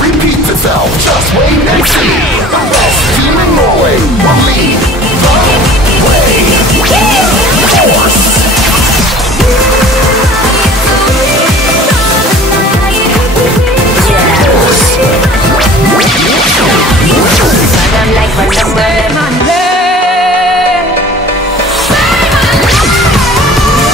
repeats itself. Just wait and see. The best demon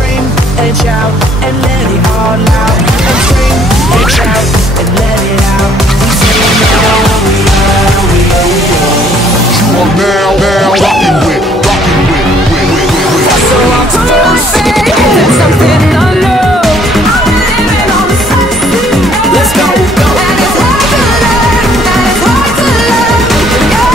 scream and shout and let it all out and scream and shout.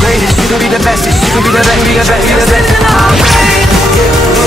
the greatest, you can be the bestest, you can be the best, be the best, be the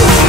best.